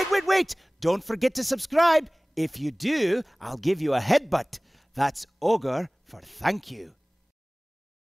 wait, wait! wait! Don't forget to subscribe. If you do, I'll give you a headbutt. That's ogre for thank you.